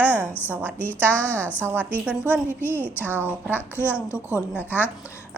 อ่าสวัสดีจ้า สวัสดีเพื่อนๆพี่ๆชาวพระเครื่องทุกคนนะคะ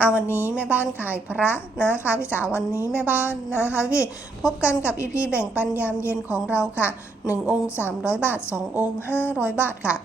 อาวันนี้แม่บ้านขายพระนะคะพี่จ๋าวันนี้แม่บ้านนะคะพี่พบกันกับอีพีแบ่งปันยามเย็นของเราค่ะ 1 องค์ 300 บาท 2 องค์ 500 บาทค่ะ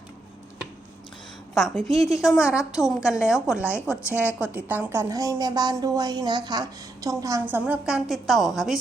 ฝากพี่ๆที่เข้ามารับชมกันแล้วกดไลค์กดแชร์ กดติดตามกันให้แม่บ้านด้วยนะคะ ช่องทางสำหรับการติดต่อค่ะพี่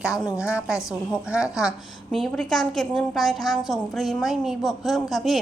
0849158065 ค่ะ มีบริการเก็บเงินปลายทางส่งฟรีไม่มีบวกเพิ่มค่ะพี่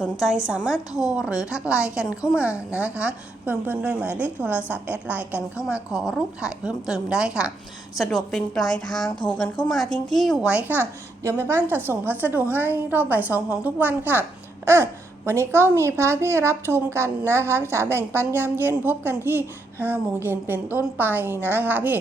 สนใจสามารถโทรหรือทักไลน์กันเข้ามานะคะเพิ่มเพื่อนด้วยหมายเลขโทรศัพท์แอดไลน์กันเข้ามาขอรูปถ่ายเพิ่มเติมได้ค่ะ สะดวกเป็นปลายทางโทรกันเข้ามาทิ้งที่อยู่ไว้ค่ะ เดี๋ยวแม่บ้านจะส่งพัสดุให้รอบบ่ายสองของทุกวันค่ะอะ วันนี้ก็มีพระพี่รับชมกันนะคะพี่จ๋าแบ่งปันยามเย็นพบกันที่5โมงเย็นเป็นต้นไปนะคะพี่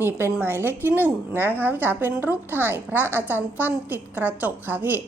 นี่เป็นหมายเลขที่หนึ่งนะคะพี่จ๋าเป็นรูปถ่ายพระอาจารย์ฟั่นติดกระจกค่ะพี่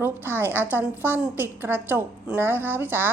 รูปถ่ายอาจารย์ฟั่นติดกระจกนะคะพี่จ๋า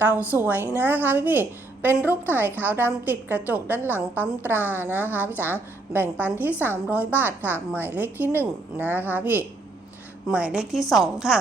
เก่าสวยนะคะพี่พี่เป็นรูปถ่ายขาวดำติดกระจกด้านหลังปั๊มตรานะคะพี่จ๋าแบ่งปันที่ 300 บาทค่ะ หมายเลขที่หนึ่งนะคะพี่ หมายเลขที่สองค่ะ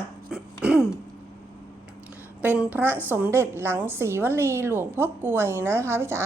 เป็นพระสมเด็จหลังสีวลีหลวงพ่อกลวยนะคะพี่จ๋า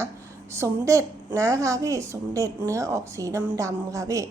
สมเด็จนะคะพี่สมเด็จเนื้อออกสีดำๆค่ะพี่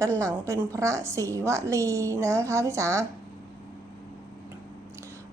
ด้านหลังเป็นพระศรีวลีนะคะพี่จ๋า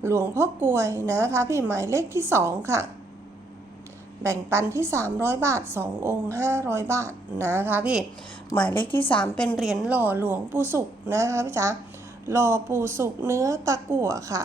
หลวงพ่อกลวยนะคะพี่หมายเลขที่สองค่ะ แบ่งปันที่ 300 บาท 2 องค์ 500 บาทนะคะพี่ หมายเลขที่ 3 เป็นเหรียญหล่อหลวงปู่สุกนะคะพี่จ๋าหล่อปู่สุกเนื้อตะกั่วค่ะ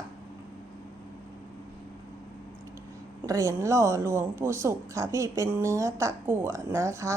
เหรียญหล่อหลวงปู่สุกค่ะพี่เป็นเนื้อตะกั่วนะคะ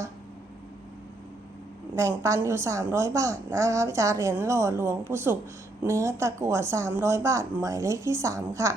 แบ่งปันอยู่ 300 บาทนะคะพี่จ๋าเหรียญหล่อหลวงปู่สุกเนื้อตะกั่ว300 บาท หมายเลขที่ 3 ค่ะ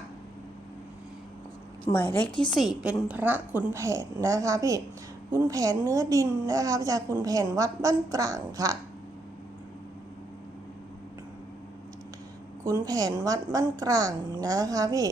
หมายเลขที่ 4 เป็นพระขุนแผนนะคะพี่ขุนแผนเนื้อดินนะคะพระเจ้าขุนแผนวัดบ้านกลางค่ะขุนแผนวัดบ้านกลางนะคะพี่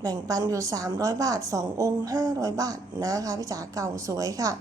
แบ่งปันอยู่ 300 บาท 2 องค์ 500 บาทนะคะพี่จ๋าเก่าสวยค่ะ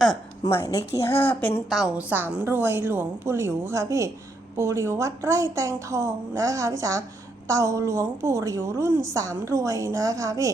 อะ หมายเลขที่ 5 เป็นเต่าสามรวยหลวงปู่หลิวค่ะพี่ปู่หลิววัดไร่แตงทองนะคะพี่จ๋าเต่าหลวงปู่หลิวรุ่นสามรวยนะคะพี่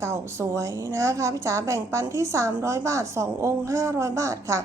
เก่าสวยนะคะพี่จ๋าแบ่งปันที่ 300 บาท 2 องค์ 500 บาทค่ะ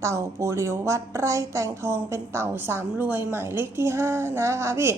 เต่าปู่หลิววัดไร่แตงทองเป็นเต่าสามรวยหมายเลขที่ 5 นะคะพี่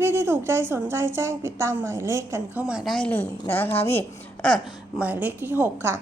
พี่ๆที่ถูกใจสนใจแจ้งติดตามหมายเลขกันเข้ามาได้เลยนะคะพี่ อะหมายเลขที่ 6 ค่ะ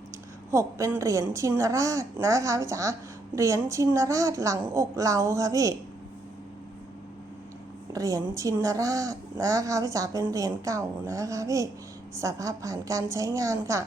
6 เป็นเหรียญชินราชนะคะพี่จ๋าเหรียญชินราชหลังอกเราค่ะพี่เหรียญชินราชนะคะพี่จ๋าเป็นเหรียญเก่านะคะพี่สภาพผ่านการใช้งานค่ะ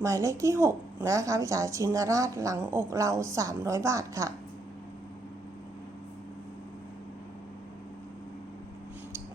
หมายเลขที่ 6 นะคะพี่จ๋าชินราชหลังอกเรา 300 บาทค่ะ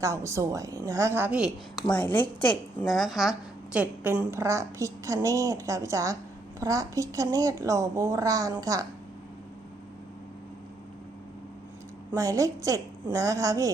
เก่าสวยนะคะพี่หมายเลข7นะคะ7เป็นพระพิคเนตค่ะพี่จ๋าพระพิคเนตหล่อโบราณค่ะ หมายเลข7นะคะพี่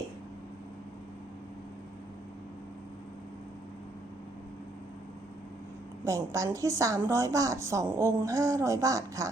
แบ่งปันที่ 300 บาท 2 องค์ 500 บาทค่ะ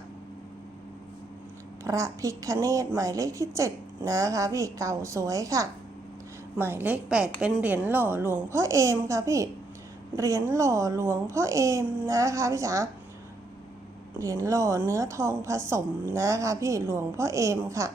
พระพิคเนตหมายเลขที่ 7 นะคะพี่เก่าสวยค่ะ หมายเลข 8 เป็นเหรียญหล่อหลวงพ่อเอมค่ะพี่ เหรียญหล่อหลวงพ่อเอมนะคะพี่จ๋า เหรียญหล่อเนื้อทองผสมนะคะพี่หลวงพ่อเอมค่ะ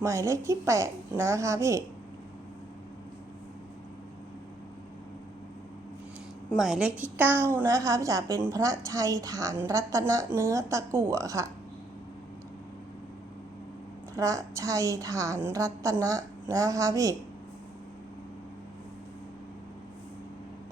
หมายเลขที่ 8 นะคะพี่หมายเลขที่ 9 นะคะพี่จ๋าเป็นพระชัยฐานรัตนเนื้อตะกั่วค่ะ พระชัยฐานรัตนะนะคะพี่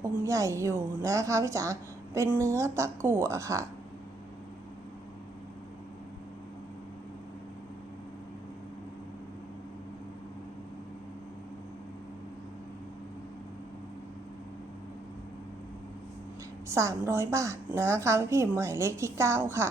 องค์ใหญ่อยู่นะคะพี่จ๋า เป็นเนื้อตะกั่วค่ะ300 บาทนะคะพี่หมายเลขที่ 9 ค่ะ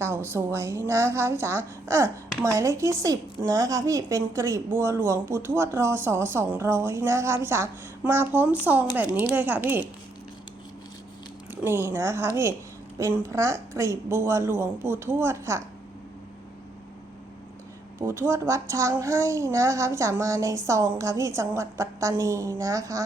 เก่าสวยนะคะพี่จ๋าอะหมายเลขที่ 10 นะคะพี่เป็นกรีบบัวหลวงปู่ทวดรอสอ200นะคะพี่จ๋ามาพร้อมซองแบบนี้เลยค่ะพี่ นี่นะคะพี่เป็นพระกรีบบัวหลวงปู่ทวดค่ะ ปู่ทวดวัดช้างให้นะคะพี่จ๋ามาในซองค่ะพี่จังหวัดปัตตานีนะคะ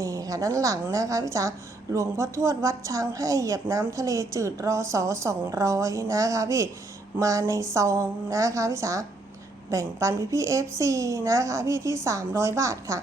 นี่ค่ะด้านหลังนะคะพี่จ๋าหลวงพ่อทวดวัดช้างให้เหยียบน้ำทะเลจืดรอสอสองร้อยนะคะพี่มาในซองนะคะพี่จ๋าแบ่งปันพี่พี่เอฟซีนะคะพี่ที่ 300 บาทค่ะ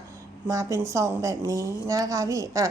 มาเป็นซองแบบนี้นะคะพี่อะ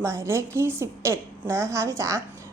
หมายเลขที่ 11 นะคะพี่จ๋า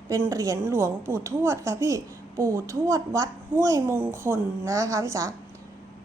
เป็นเหรียญหลวงปู่ทวดค่ะพี่ปู่ทวดวัดห้วยมงคลนะคะพี่จ๋า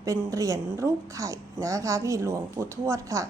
เป็นเหรียญรูปไข่นะคะ พี่หลวงปู่ทวดค่ะ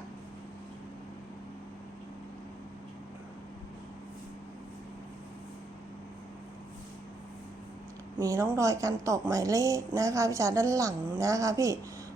มีร่องรอยการตอกหมายเลขนะคะพี่จ๋าด้านหลังนะคะพี่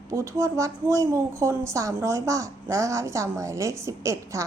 ปู่ทวดวัดห้วยมงคล 300 บาทนะคะพี่จ๋าหมายเลข 11 ค่ะ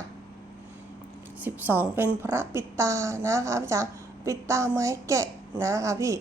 12 เป็นพระปิดตานะคะพี่จ๋าปิดตาไม้แกะนะคะพี่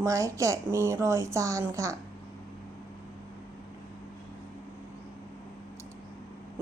ไม้แกะมีรอยจานค่ะ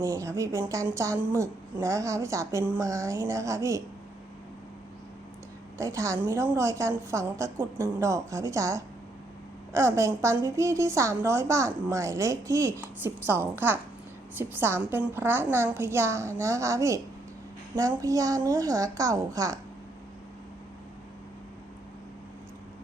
นี่ค่ะพี่เป็นการจานหมึกนะคะพี่จ๋าเป็นไม้นะคะพี่ใต้ฐานมีร่องรอยการฝังตะกรุดหนึ่งดอกค่ะพี่จ๋าอ่าแบ่งปันพี่พี่ๆที่ 300 บาทหมายเลขที่ 12 ค่ะ 13 เป็นพระนางพญานะคะพี่นางพญาเนื้อหาเก่าค่ะ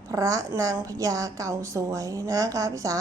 พระนางพญาเก่าสวยนะคะพี่จ๋า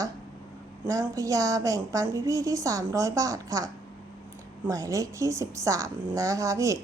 นางพญาแบ่งปันพี่พี่ๆที่ 300 บาทค่ะ หมายเลขที่ 13 นะคะพี่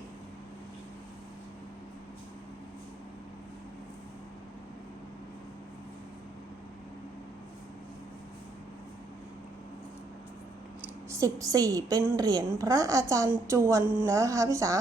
14เป็นเหรียญพระอาจารย์จวนนะคะพี่จ๋า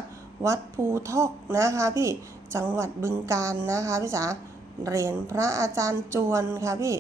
วัดภูทอกนะคะพี่จังหวัดบึงกาฬนะคะพี่จ๋าเหรียญพระอาจารย์จวนค่ะพี่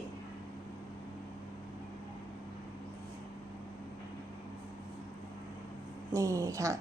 นี่ค่ะ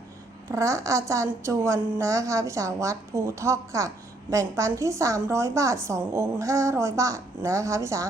พระอาจารย์จวนนะคะพี่จ๋าวัดภูทอกค่ะ แบ่งปันที่ 300 บาท 2 องค์ 500 บาทนะคะพี่จ๋า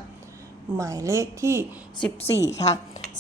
หมายเลขที่ 14 ค่ะ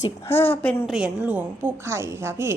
15 เป็นเหรียญหลวงปู่ไข่ค่ะพี่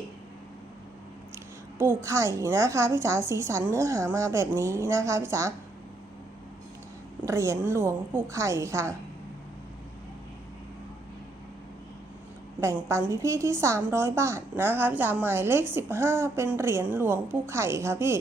ปู่ไข่นะคะพี่จ๋าสีสันเนื้อหามาแบบนี้นะคะพี่จ๋าเหรียญหลวงปู่ไข่ค่ะ แบ่งปันพี่ๆที่ 300 บาทนะคะพี่จ๋าหมายเลข 15 เป็นเหรียญหลวงปู่ไข่ค่ะพี่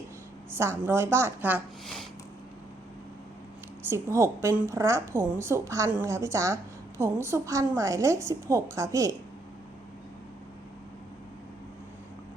300 บาทค่ะ 16 เป็นพระผงสุพรรณค่ะพี่จ๋าผงสุพรรณหมายเลข 16 ค่ะพี่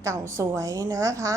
เก่าสวยนะคะ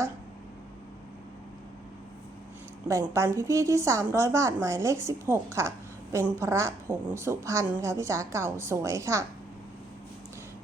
แบ่งปันพี่ๆที่ 300 บาทหมายเลข 16 ค่ะ เป็นพระผงสุพรรณค่ะพี่จ๋าเก่าสวยค่ะ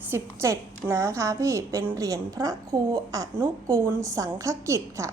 17 นะคะพี่เป็นเหรียญพระครูอนุกูลสังฆกิจค่ะ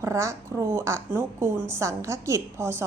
พระครูอนุกูลสังฆกิจ พศ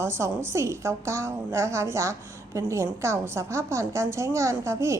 2499 นะคะพี่จ๋าเป็นเหรียญเก่าสภาพผ่านการใช้งานค่ะพี่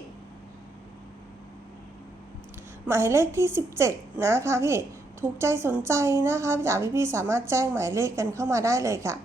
หมายเลขที่ 17 นะคะพี่ถูกใจสนใจนะคะพี่จ๋าพี่ๆสามารถแจ้งหมายเลขกันเข้ามาได้เลยค่ะ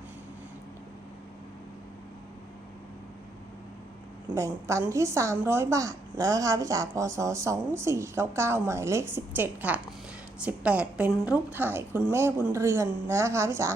แบ่งปันที่ 300 บาท นะคะพี่จ๋าพศ 2499 หมายเลข 17 ค่ะ 18 เป็นรูปถ่ายคุณแม่บุญเรือนนะคะพี่จ๋า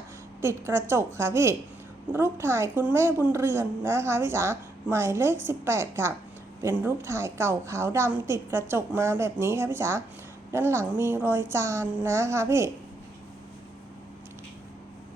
ติดกระจกค่ะพี่ รูปถ่ายคุณแม่บุญเรือนนะคะพี่จ๋าหมายเลข 18 ค่ะ เป็นรูปถ่ายเก่าขาวดำติดกระจกมาแบบนี้ค่ะพี่จ๋าด้านหลังมีรอยจานนะคะพี่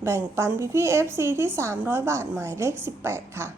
แบ่งปันพี่พี่ FC ที่ 300 บาทหมายเลข 18 ค่ะ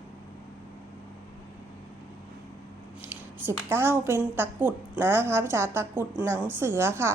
19 เป็นตะกุดนะคะพี่จ๋าตะกุดหนังเสือค่ะ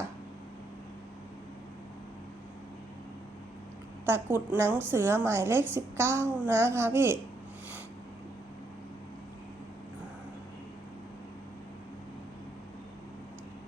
ตะกุดหนังเสือหมายเลข 19 นะคะพี่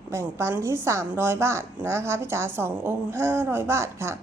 แบ่งปันที่ 300 บาทนะคะพี่จ๋า2องค์ 500 บาทค่ะ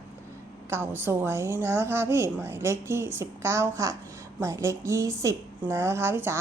เก่าสวยนะคะพี่หมายเลขที่ 19 ค่ะ หมายเลข 20 นะคะพี่จ๋า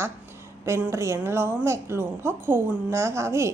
เป็นเหรียญล้อแม็กหลวงพ่อคูณนะคะพี่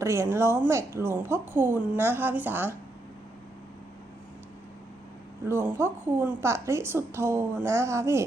เหรียญล้อแม็กหลวงพ่อคูณนะคะพี่จ๋า หลวงพ่อคูณปริสุทธโธนะคะพี่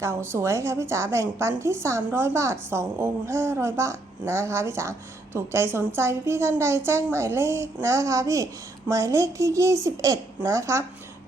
เก่าสวยค่ะพี่จ๋าแบ่งปันที่ 300 บาท 2 องค์ 500 บาทนะคะพี่จ๋า ถูกใจสนใจพี่ๆท่านใดแจ้งหมายเลขนะคะพี่ หมายเลขที่ 21 นะคะ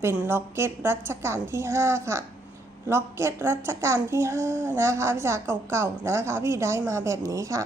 เป็นล็อกเก็ตรัชกาลที่ 5 ค่ะ ล็อกเก็ตรัชกาลที่ 5 นะคะพี่จ๋าเก่าๆนะคะ พี่ได้มาแบบนี้ค่ะ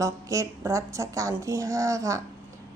ล็อกเก็ตรัชกาลที่ 5 ค่ะ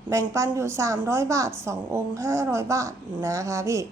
แบ่งปันอยู่ 300 บาท 2 องค์ 500 บาทนะคะพี่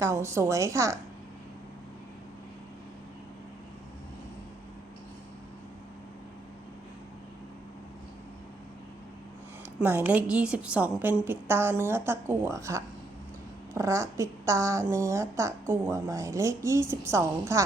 เก่าสวยค่ะ หมายเลข 22 เป็นปิดตาเนื้อตะกั่วค่ะ ระปิดตาเนื้อตะกั่วหมายเลข 22 ค่ะ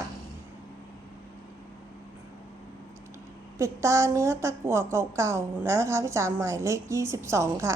ปิดตาเนื้อตะกั่วเก่าๆนะคะพี่จ๋าหมายเลข 22 ค่ะ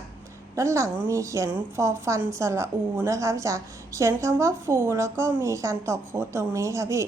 ด้านหลังมีเขียนฟอฟันสระอูนะคะพี่จ๋าเขียนคำว่าฟูแล้วก็มีการตอกโค้ดตรงนี้ค่ะพี่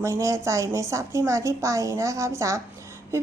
ไม่แน่ใจไม่ทราบที่มาที่ไปนะคะพี่จ๋า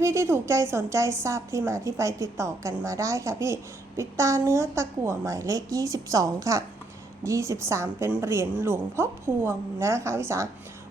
พี่ๆที่ถูกใจสนใจทราบที่มาที่ไปติดต่อกันมาได้ค่ะพี่ ปิดตาเนื้อตะกั่วหมายเลข 22 ค่ะ 23 เป็นเหรียญหลวงพ่อพวงนะคะพี่จ๋า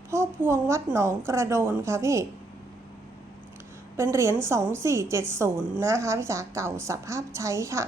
พ่อพวงวัดหนองกระโดนค่ะพี่ เป็นเหรียญ2470 นะคะพี่จ๋าเก่าสภาพใช้ค่ะ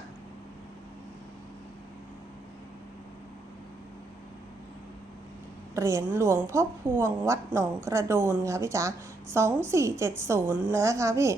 เหรียญหลวงพ่อพวงวัดหนองกระโดนค่ะพี่จ๋า2470 นะคะพี่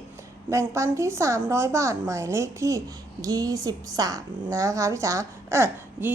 แบ่งปันที่ 300 บาทหมายเลขที่ 23 นะคะพี่จ๋าอะ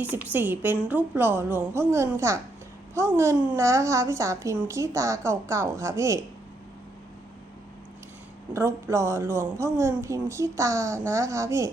24 เป็นรูปหล่อหลวงพ่อเงินค่ะ พ่อเงินนะคะพี่จ๋าพิมพ์ขี้ตาเก่าๆค่ะพี่รูปหล่อหลวงพ่อเงินพิมพ์ขี้ตานะคะพี่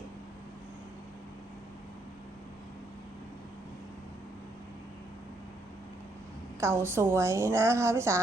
เก่าสวยนะคะพี่จ๋า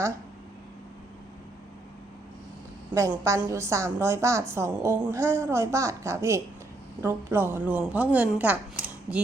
แบ่งปันอยู่ 300 บาท 2 องค์ 500 บาทค่ะพี่รูปหล่อหลวงพ่อเงินค่ะ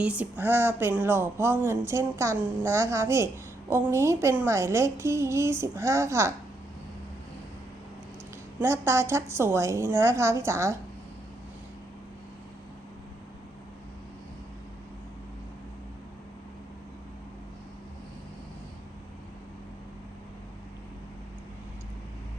25 เป็นหล่อพ่อเงินเช่นกันนะคะพี่ องค์นี้เป็นหมายเลขที่ 25 ค่ะ หน้าตาชัดสวยนะคะพี่จ๋า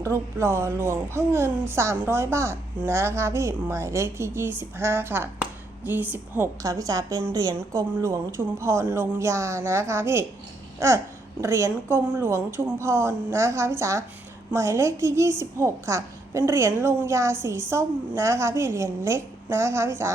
รูปหล่อหลวงพ่อเงิน 300 บาทนะคะพี่หมายเลขที่ 25 ค่ะ 26 ค่ะพี่จ๋าเป็นเหรียญกรมหลวงชุมพรลงยานะคะพี่อะเหรียญกรมหลวงชุมพรนะคะพี่จ๋าหมายเลขที่ 26 ค่ะ เป็นเหรียญลงยาสีส้มนะคะพี่เหรียญเล็กนะคะพี่จ๋า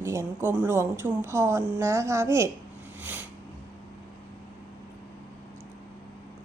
เหรียญกรมหลวงชุมพรนะคะพี่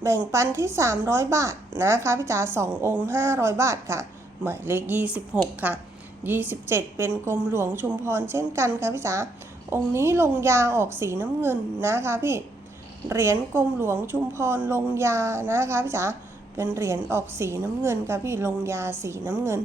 แบ่งปันที่ 300 บาทนะคะพี่จ๋า2องค์ 500 บาทค่ะ หมายเลข 26 ค่ะ 27 เป็นกรมหลวงชุมพรเช่นกันค่ะพี่จ๋าองค์นี้ลงยาออกสีน้ำเงินนะคะพี่เหรียญกรมหลวงชุมพรลงยานะคะพี่จ๋าเป็นเหรียญออกสีน้ำเงินค่ะพี่ลงยาสีน้ำเงิน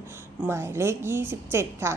หมายเลข 27 ค่ะ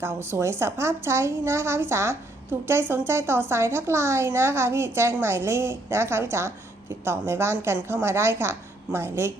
เก่าสวยสภาพใช้นะคะพี่จ๋า ถูกใจสนใจต่อสายทักไลน์นะคะ พี่แจ้งหมายเลขนะคะพี่จ๋าติดต่อแม่บ้านกันเข้ามาได้ค่ะ หมายเลข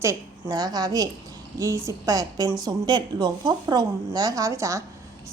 27 นะคะพี่ 28 เป็นสมเด็จหลวงพ่อพรหมนะคะพี่จ๋า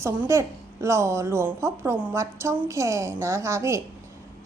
สมเด็จหล่อหลวงพ่อพรหมวัดช่องแคนะคะพี่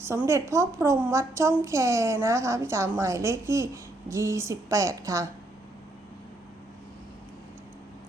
สมเด็จพ่อพรหมวัดช่องแคนะคะพี่จ๋าหมายเลขที่ 28 ค่ะ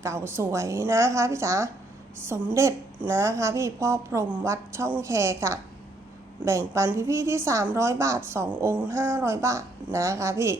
เก่าสวยนะคะพี่จ๋า สมเด็จนะคะพี่พ่อพรมวัดช่องแคค่ะ แบ่งปันพี่ๆที่ 300 บาท 2 องค์ 500 บาทนะคะพี่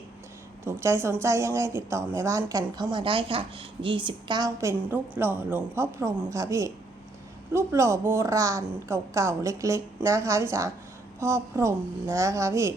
ถูกใจสนใจยังไงติดต่อแม่บ้านกันเข้ามาได้ค่ะ 29 เป็นรูปหล่อหลวงพ่อพรมค่ะพี่ รูปหล่อโบราณเก่าๆเล็กๆนะคะพี่จ๋าพ่อพรมนะคะพี่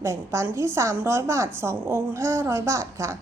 แบ่งปันที่ 300 บาท 2 องค์ 500 บาทค่ะ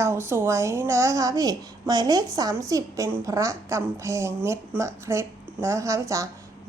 เก่าสวยนะคะพี่หมายเลข 30 เป็นพระกำแพงเม็ดมะเคล็ดนะคะพี่จ๋า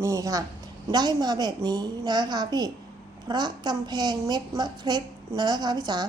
นี่ค่ะ ได้มาแบบนี้นะคะพี่พระกำแพงเม็ดมะเคล็ดนะคะพี่จ๋า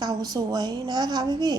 เก่าสวยนะคะพี่พี่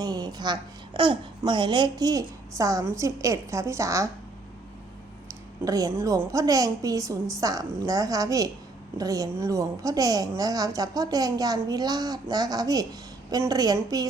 นี่ค่ะ อะหมายเลขที่ 31 ค่ะพี่จ๋าเหรียญหลวงพ่อแดงปี 03 นะคะพี่เหรียญหลวงพ่อแดงนะคะจากพ่อแดงยานวิราชนะคะพี่เป็นเหรียญปี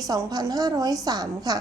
2503 ค่ะ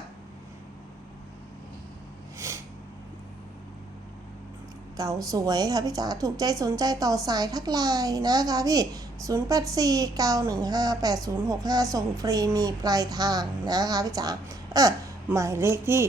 เก่าสวยค่ะพี่จ๋าถูกใจสนใจต่อสายทักไลน์นะคะพี่ 0849158065 ส่งฟรีมีปลายทางนะคะพี่จ๋าอะ หมายเลขที่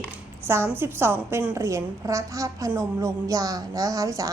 32 เป็นเหรียญพระธาตุพนมลงยานะคะพี่จ๋า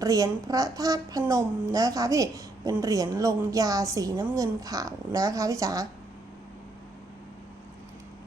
เหรียญพระธาตุพนมนะคะพี่เป็นเหรียญลงยาสีน้ำเงินขาวนะคะพี่จ๋า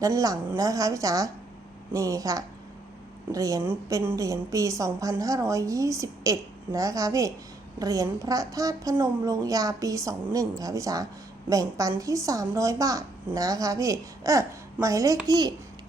ด้านหลังนะคะพี่จ๋านี่ค่ะเหรียญเป็นเหรียญปี 2521 นะคะพี่เหรียญพระธาตุพนมลงยาปี 21 ค่ะพี่จ๋าแบ่งปันที่ 300 บาทนะคะพี่อะหมายเลขที่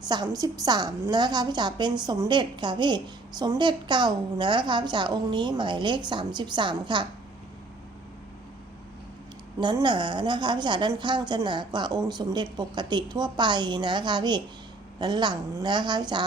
33 นะคะพี่จ๋าเป็นสมเด็จค่ะพี่สมเด็จเก่านะคะพี่จ๋าองค์นี้หมายเลข 33 ค่ะนั้นหนานะคะพี่จ๋าด้านข้างจะหนากว่าองค์สมเด็จปกติทั่วไปนะคะพี่ด้านหลังนะคะพี่จ๋า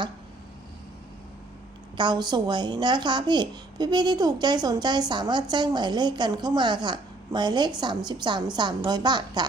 เก่าสวยนะคะพี่พี่ๆที่ถูกใจสนใจสามารถแจ้งหมายเลขกันเข้ามาค่ะ หมายเลข 33 300 บาทค่ะ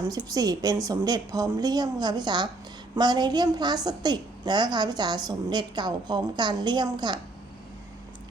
34 เป็นสมเด็จพร้อมเลี่ยมค่ะพี่จ๋า มาในเลี่ยมพลาสติกนะคะพี่จ๋าสมเด็จเก่าพร้อมการเลี่ยมค่ะ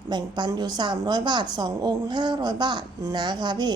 แบ่งปันอยู่ 300 บาท 2 องค์ 500 บาทนะคะพี่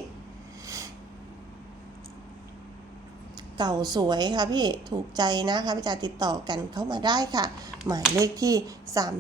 เก่าสวยค่ะพี่ถูกใจนะคะพี่จ๋าติดต่อกันเข้ามาได้ค่ะ หมายเลขที่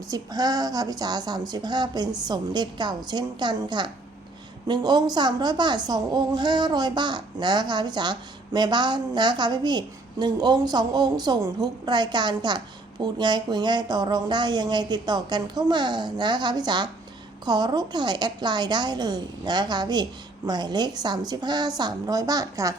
35 ค่ะพี่จ๋า35 เป็นสมเด็จเก่าเช่นกันค่ะ1องค์300 บาท 2 องค์ 500 บาทนะคะพี่จ๋าแม่บ้านนะคะพี่พี่ หนึ่งองค์ 2 องค์ ส่งทุกรายการค่ะ พูดง่ายคุยง่ายต่อรองได้ยังไงติดต่อกันเข้ามานะคะพี่จ๋าขอรูปถ่ายแอดไลน์ได้เลยนะคะพี่ หมายเลข 35 300 บาทค่ะ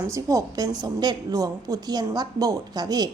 36 เป็นสมเด็จหลวงปู่เทียนวัดโบสถ์ค่ะพี่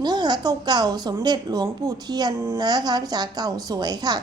เนื้อหาเก่าๆ สมเด็จหลวงปู่เทียนนะคะพี่จ๋าเก่าสวยค่ะ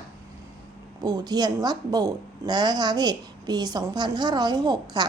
ปู่เทียนวัดโบสถ์นะคะพี่ ปี 2506 ค่ะ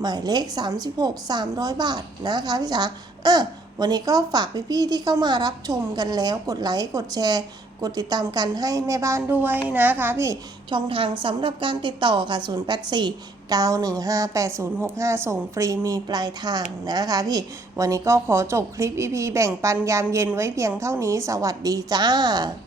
หมายเลข 36 300 บาทนะคะพี่จ๋าอะวันนี้ก็ฝากพี่ๆที่เข้ามารับชมกันแล้ว กดไลค์ กดแชร์ กดติดตามกันให้แม่บ้านด้วยนะคะพี่ ช่องทางสำหรับการติดต่อค่ะ 084 9158065 ส่งฟรีมีปลายทางนะคะพี่ วันนี้ก็ขอจบคลิป EP แบ่งปันยามเย็นไว้เพียงเท่านี้ สวัสดีจ้า